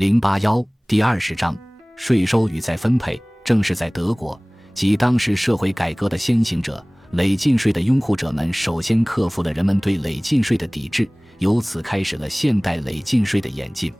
零八幺第二十章税收与再分配。正是在德国，即当时社会改革的先行者，累进税的拥护者们首先克服了人们对累进税的抵制，由此开始了现代累进税的演进。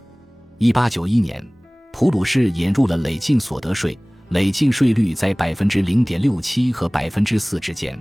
一八九一年，普鲁士引入了累进所得税，累进税率在百分之零点六七和百分之四之间。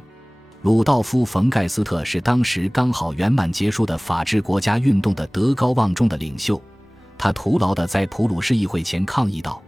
鲁道夫·冯·盖斯特是当时刚好圆满结束的法治国家运动的德高望重的领袖，他徒劳地在普鲁士议会前抗议道：“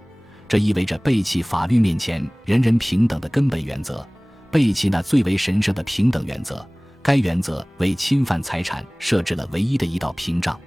这意味着背弃法律面前人人平等的根本原则，背弃那最为神圣的平等原则。该原则为侵犯财产设置了唯一的一道屏障。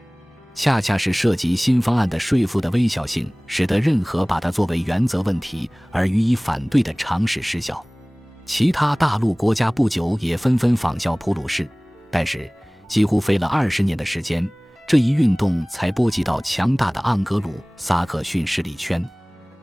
恰恰是涉及新方案的税负的微小性，使得任何把它作为原则问题而予以反对的尝试失效。”其他大陆国家不久也纷纷仿效普鲁士，但是几乎费了二十年的时间，这一运动才波及到强大的盎格鲁撒克逊势力圈。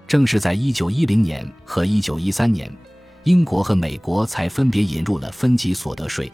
正是在1910年和1913年，英国和美国才分别引入了分级所得税，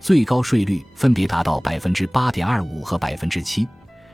最高税率分别达到百分之八点二五和百分之七，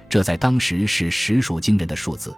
这在当时是实属惊人的数字。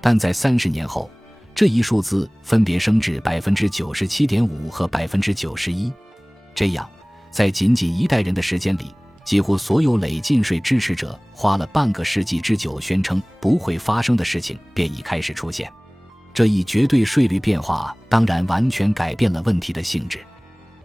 但在三十年后，这一数字分别升至百分之九十七点五和百分之九十一，这样，在仅仅一代人的时间里，几乎所有累进税支持者花了半个世纪之久宣称不会发生的事情便已开始出现。这一绝对税率变化当然完全改变了问题的性质，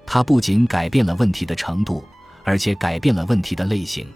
它不仅改变了问题的程度，而且改变了问题的类型。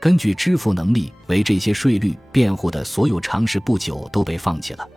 根据支付能力为这些税率辩护的所有尝试不久都被放弃了。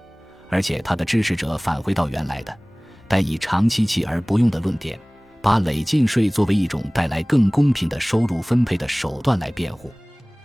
而且他的支持者返回到原来的，但以长期弃而不用的论点，把累进税作为一种带来更公平的收入分配的手段来辩护。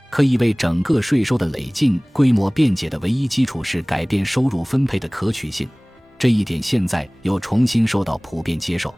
可以为整个税收的累进规模辩解的唯一基础是改变收入分配的可取性。这一点现在又重新受到普遍接受，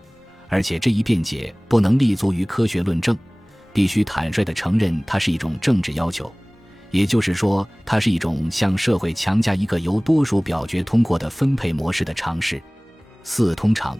而且这一辩解不能立足于科学论证，必须坦率地承认它是一种政治要求。也就是说，它是一种向社会强加一个由多数表决通过的分配模式的尝试。四通常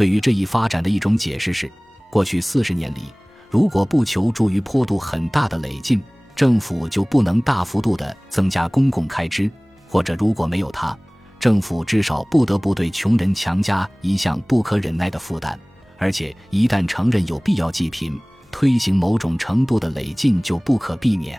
对于这一发展的一种解释是：过去四十年里，如果不求助于坡度很大的累进，政府就不能大幅度的增加公共开支；或者如果没有它，政府至少不得不对穷人强加一项不可忍耐的负担。而且，一旦承认有必要济贫，推行某种程度的累进就不可避免。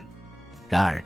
然而，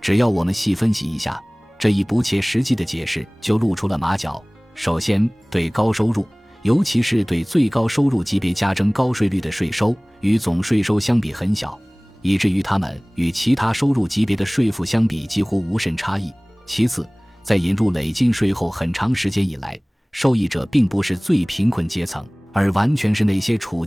只要我们细分析一下这一不切实际的解释，就露出了马脚。首先，对高收入，尤其是对最高收入级别加征高税率的税收，与总税收相比很小，以至于他们与其他收入级别的税负相比几乎无甚差异。其次，在引入累进税后很长时间以来，受益者并不是最贫困阶层，而完全是那些处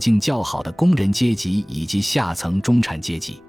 境较好的工人阶级以及下层中产阶级。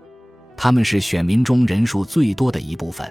他们是选民中人数最多的一部分。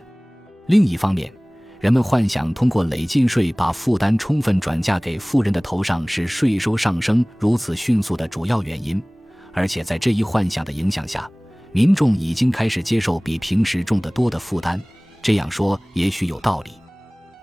另一方面，人们幻想通过累进税把负担充分转嫁给富人的头上是税收上升如此迅速的主要原因。而且在这一幻想的影响下，民众已经开始接受比平时重得多的负担。这样说也许有道理。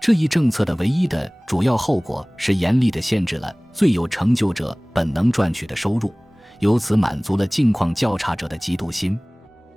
这一政策的唯一的主要后果是严厉地限制了最有成就者本能赚取的收入，由此满足了境况较差者的嫉妒心。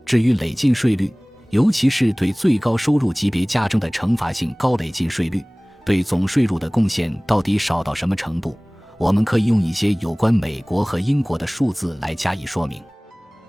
至于累进税率，尤其是对最高收入级别加征的惩罚性高累进税率，对总税入的贡献到底少到什么程度？我们可以用一些有关美国和英国的数字来加以说明。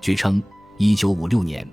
据称，1956年，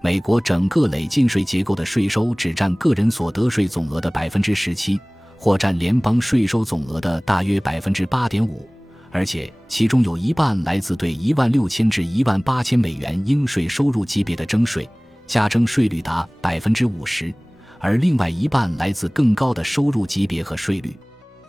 美国整个累进税结构的税收只占个人所得税总额的百分之十七，或占联邦税收总额的大约百分之八点五。而且其中有一半来自对一万六千至一万八千美元应税收入级别的征税，加征税率达百分之五十，而另外一半来自更高的收入级别和税率。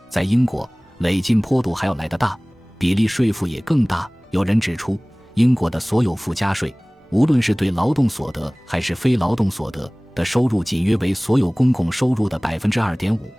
在英国，累进坡度还要来得大，比例税负也更大。有人指出，英国的所有附加税，无论是对劳动所得还是非劳动所得的收入，仅约为所有公共收入的百分之二点五。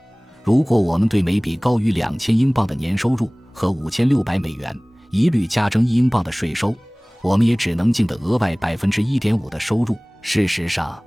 如果我们对每笔高于两千英镑的年收入，和五千六百美元一律加征一英镑的税收，我们也只能净得额外百分之一点五的收入。事实上，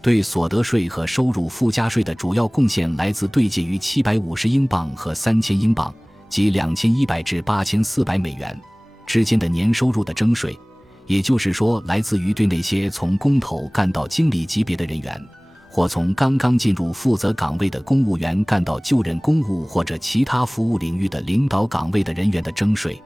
对所得税和收入附加税的主要贡献来自对接于七百五十英镑和三千英镑及两千一百至八千四百美元之间的年收入的征税，也就是说，来自于对那些从工头干到经理级别的人员，或从刚刚进入负责岗位的公务员干到就任公务或者其他服务领域的领导岗位的人员的征税。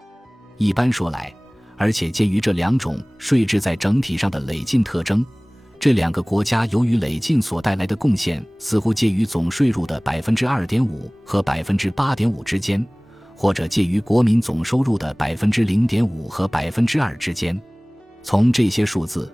一般说来，而且鉴于这两种税制在整体上的累进特征，这两个国家由于累进所带来的贡献似乎介于总税入的百分之二点五和百分之八点五之间，或者介于国民总收入的百分之零点五和百分之二之间。从这些数字。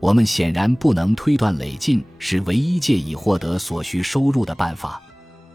我们显然不能推断累进是唯一借以获得所需收入的办法。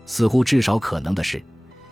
似乎至少可能的是，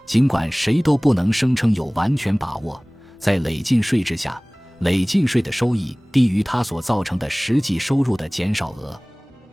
尽管谁都不能声称有完全把握，在累进税制下，累进税的收益低于它所造成的实际收入的减少额。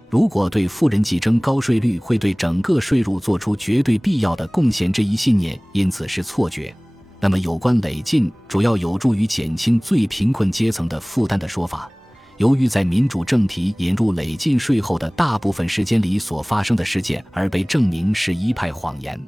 如果对富人计征高税率会对整个税入做出绝对必要的贡献这一信念因此是错觉，那么有关累进主要有助于减轻最贫困阶层的负担的说法。由于在民主政体引入累进税后的大部分时间里所发生的事件而被证明是一派谎言，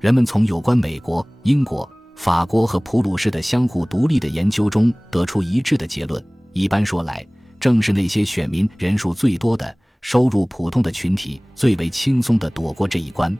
人们从有关美国、英国、法国和普鲁士的相互独立的研究中得出一致的结论：一般说来，正是那些选民人数最多的、收入普通的群体最为轻松地躲过这一关，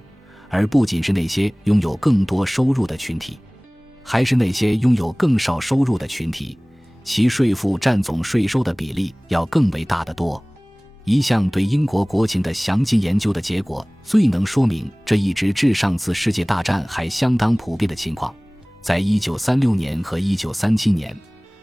而不仅是那些拥有更多收入的群体，还是那些拥有更少收入的群体。其税负占总税收的比例要更为大得多。一项对英国国情的详尽研究的结果，最能说明这一直至上次世界大战还相当普遍的情况。在一九三六年和一九三七年，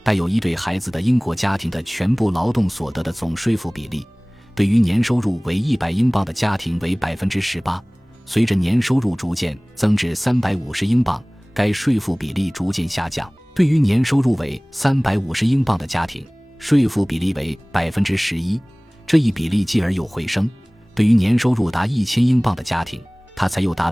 带有一对孩子的英国家庭的全部劳动所得的总税负比例，对于年收入为一百英镑的家庭为百分之十八。随着年收入逐渐增至三百五十英镑，该税负比例逐渐下降。对于年收入为三百五十英镑的家庭，税负比例为百分之十一，这一比例继而又回升。对于年收入达一千英镑的家庭，它才又达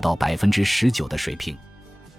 到百分之十九的水平。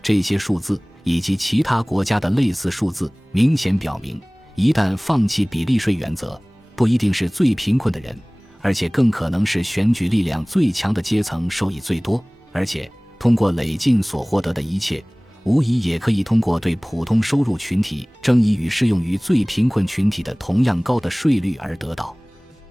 这些数字以及其他国家的类似数字，明显表明，一旦放弃比例税原则，不一定是最贫困的人，而且更可能是选举力量最强的阶层受益最多，而且通过累进所获得的一切。无疑也可以通过对普通收入群体征以与适用于最贫困群体的同样高的税率而得到。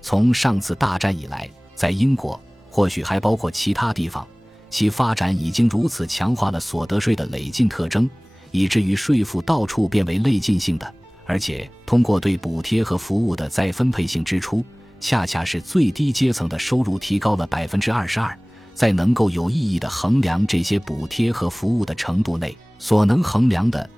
从上次大战以来，在英国，或许还包括其他地方，其发展已经如此强化了所得税的累进特征，以至于税负到处变为累进性的，而且通过对补贴和服务的再分配性支出，恰恰是最低阶层的收入提高了百分之二十二。在能够有意义的衡量这些补贴和服务的程度内，所能衡量的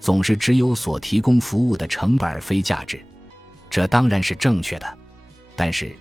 总是只有所提供服务的成本而非价值。这当然是正确的，但是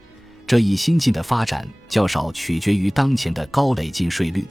这一新进的发展较少取决于当前的高累进税率，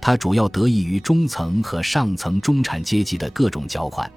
它主要得益于中层和上层中产阶级的各种缴款。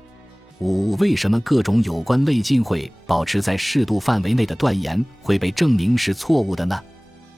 五、为什么各种有关累进会保持在适度范围内的断言会被证明是错误的呢？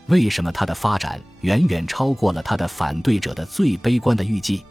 为什么它的发展远远超过了他的反对者的最悲观的预计？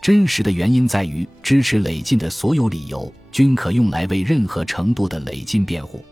真实的原因在于，支持累进的所有理由均可用来为任何程度的累进辩护。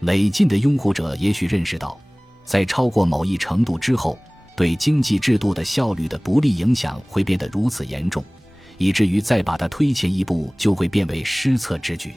累进的拥护者也许认识到，在超过某一程度之后，对经济制度的效率的不利影响会变得如此严重，以至于再把它推前一步就会变为失策之举。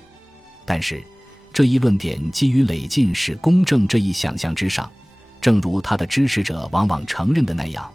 但是，这一论点基于累进是公正这一想象之上。正如他的支持者往往承认的那样，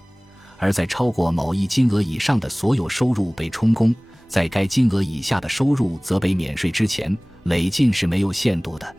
而在超过某一金额以上的所有收入被充公，在该金额以下的收入则被免税之前，累进是没有限度的。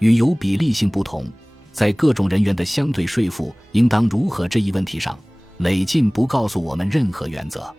与有比例性不同，在各种人员的相对税负应当如何这一问题上，累进不告诉我们任何原则。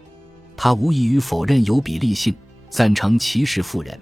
他无异于否认有比例性，赞成歧视富人，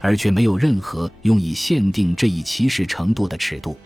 而却没有任何用以限定这一歧视程度的尺度。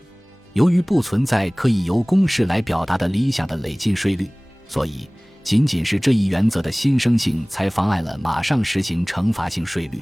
由于不存在可以由公式来表达的理想的累进税率，所以仅仅是这一原则的新生性才妨碍了马上实行惩罚性税率。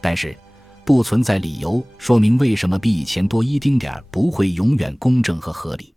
但是，不存在理由说明为什么比以前多一丁点儿不会永远公正和合理。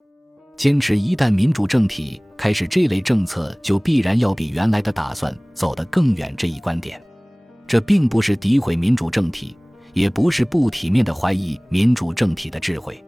坚持一旦民主政体开始这类政策，就必然要比原来的打算走得更远这一观点，这并不是诋毁民主政体，也不是不体面的怀疑民主政体的智慧。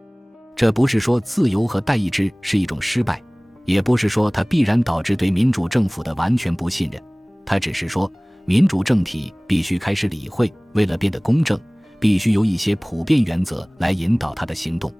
这不是说自由和代议制是一种失败，也不是说它必然导致对民主政府的完全不信任，它只是说民主政体必须开始理会，为了变得公正，必须由一些普遍原则来引导他的行动。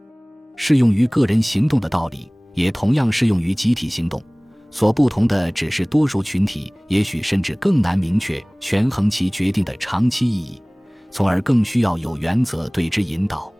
适用于个人行动的道理，也同样适用于集体行动。所不同的只是，多数群体也许甚至更难明确权衡其决定的长期意义，从而更需要有原则对之引导。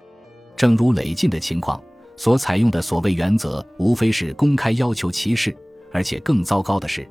正如累进的情况，所采用的所谓原则，无非是公开要求歧视，而且更糟糕的是，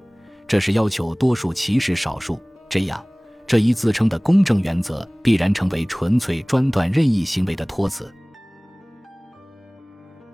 这是要求多数歧视少数。这样，这一自称的公正原则必然成为纯粹专断任意行为的托词。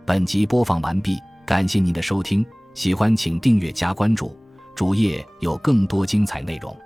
本集播放完毕，感谢您的收听。喜欢请订阅加关注，主页有更多精彩内容。